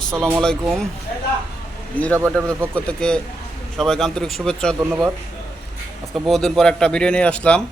আসসালামু আলাইকুম। নিরাপদের পক্ষ থেকে সবাইকে আন্তরিক শুভেচ্ছা ধন্যবাদ। আজকে বহুদিন পর একটা ভিডিও নিয়ে আসলাম।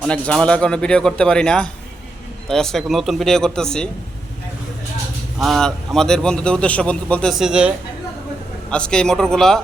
অনেক ঝামেলার কারণে ভিডিও করতে পারি না, তাই আজকে একটা নতুন ভিডিও করতেছি। আর আমাদের বন্ধুদের উদ্দেশ্য বলতে- বলতেছি যে, আজকে এই মোটরগুলা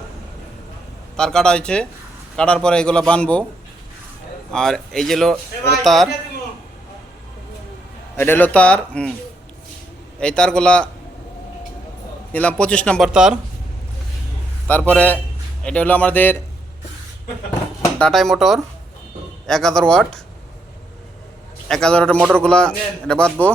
তার কাটা হয়েছে, কাটার পরে এগুলো বানবো। আর এই যে তার, এটা হলো তার, হুম, এই তারগুলা নিলাম পঁচিশ নম্বর তার। তারপরে এটা হলো আমাদের টাটাই মোটর এক হাজার ওয়াট। এক হাজার ওয়াটের মোটরগুলা এটা বাঁধবো।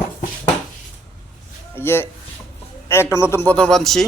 এই যে একটা নতুন বোতল বাঁধছি।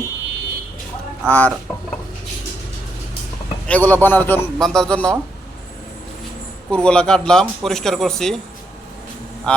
আর এগুলো বানার জন্য বাঁধার জন্য কুরগুলা কাটলাম, পরিষ্কার করছি।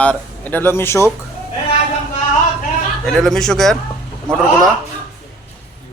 আর এটা হলো মিশুক। এটা হলো মিশুকের মোটরগুলো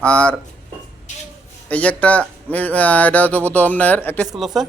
আর এই যে একটা এটা তো বোধ আপনার, একটা স্কুল আছে?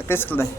একটা স্কুল নেই।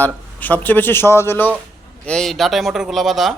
আর সবচেয়ে বেশি সহজ হলো এই ডাটাই মোটরগুলো বাঁধা।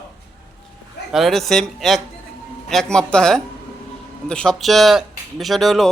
কারণ এটা সেম এক এক মাপতা হ্যাঁ? কিন্তু সবচেয়ে বিষয়টা হলো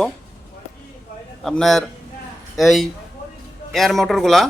আপনার এই এয়ার মোটরগুলা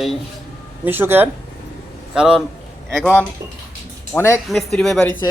এই মিশুকের। কারণ এখন অনেক মিস্ত্রি ভাই বাড়িছে।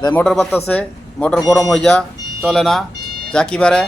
যে মোটর বাড়তেছে, মোটর গরম হয়ে যা, চলে না চাকি বাড়ে।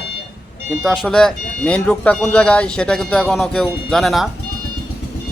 কিন্তু আসলে মেইন রুটটা কোন জায়গায়, সেটা কিন্তু এখনও কেউ জানে না।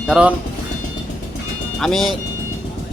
কারণ আমি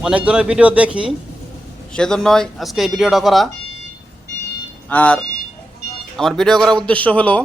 অনেক ধরনের ভিডিও দেখি, সেজন্যই আজকে এই ভিডিওটা করা। আর আমার ভিডিও করার উদ্দেশ্য হলো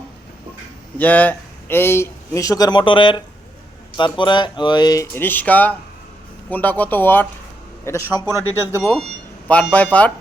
যে এই মিশুকের মোটরের, তারপরে ওই রিক্সা, কোনটা কত ওয়াট এটা সম্পূর্ণ ডিটেলস দেবো পার্ট বাই পার্ট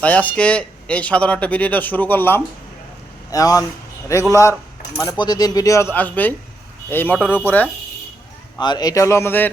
তাই আজকে এই সাধারণ একটা ভিডিওটা শুরু করলাম। এখন রেগুলার মানে প্রতিদিন ভিডিও আসবেই এই মোটরের উপরে। আর এইটা হলো আমাদের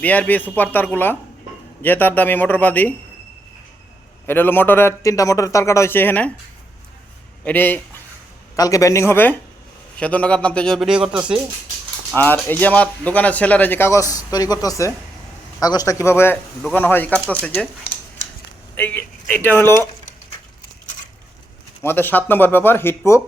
বিআরবি সুপার তারগুলা যে তার দামি মোটর বাদি। এটা হলো মোটরের তিনটা মোটরের তার কাটা হয়েছে এখানে। এটি কালকে বেন্ডিং হবে। সেজন্য কাটলাম তেজ ভিডিও করতেছি। আর এই যে আমার দোকানের ছেলেরা যে কাগজ তৈরি করতেছে কাগজটা কীভাবে ঢুকানো হয় কাটতেছে যে এই যে এইটা হলো আমাদের সাত নম্বর পেপার হিটপ্রুফ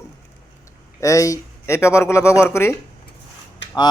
এই এই পেপারগুলো ব্যবহার করি।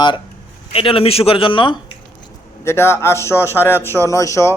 আর এটা হলো মিশুকের জন্য। যেটা আটশো সাড়ে আটশো নয়শো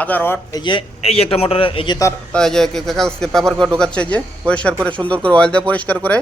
হাজার ওয়াট এই যে এই যে একটা মোটরে। এই যে তার যে কাগজ পেপারগুলো ঢোকাচ্ছে যে পরিষ্কার করে সুন্দর করে অয়েল দিয়ে পরিষ্কার করে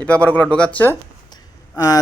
এই পেপারগুলো ঢোকাচ্ছে।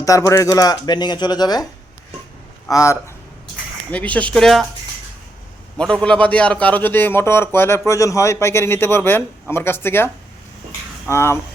তারপরে এগুলা বেন্ডিংয়ে চলে যাবে। আর আমি বিশেষ করে মোটরগুলো বাদে আর কারও যদি মোটর, কয়লার প্রয়োজন হয়, পাইকারি নিতে পারবেন আমার কাছ থেকে।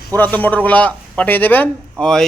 পুরাতন মোটরগুলা পাঠিয়ে দেবেন, ওই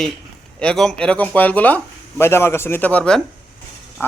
এরকম এরকম কয়েলগুলা বাইরে আমার কাছে নিতে পারবেন।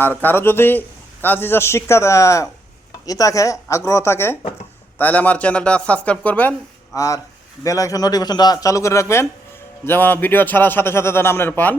আর কারও যদি কাজে যা শিক্ষা ই থাকে, আগ্রহ থাকে, তাহলে আমার চ্যানেলটা সাবস্ক্রাইব করবেন আর বেল আইকন নোটিফিকেশনটা চালু করে রাখবেন যেমন ভিডিও ছাড়ার সাথে সাথে যেন আপনার পান।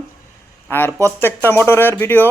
আর প্রত্যেকটা মোটরের ভিডিও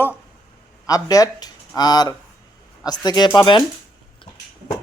আপডেট আর আজ থেকে পাবেন।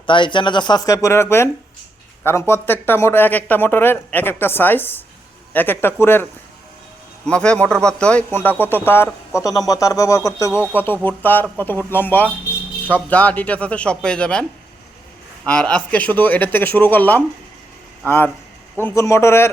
তাই চ্যানেলটা সাবস্ক্রাইব করে রাখবেন। কারণ প্রত্যেকটা মোটর এক একটা মোটরের এক একটা সাইজ এক একটা কুরের মাফে মোটর বাঁধতে হয়। কোনটা কত তার, কত নম্বর তার ব্যবহার করতে হবে কত ফুট তার, কত ফুট লম্বা, সব যা ডিটেলস আছে সব পেয়ে যাবেন। আর আজকে শুধু এটার থেকে শুরু করলাম। আর কোন কোন মোটরের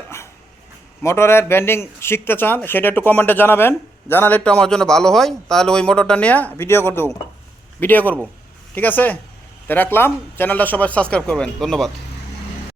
মোটরের ব্যান্ডিং শিখতে চান, সেটা একটু কমেন্টে জানাবেন। জানালে একটু আমার জন্য ভালো হয়, তাহলে ওই মোটরটা নিয়ে ভিডিও করে দেবো ভিডিও করব। ঠিক আছে? রাখলাম চ্যানেলটা সবাই সাবস্ক্রাইব করবেন। ধন্যবাদ।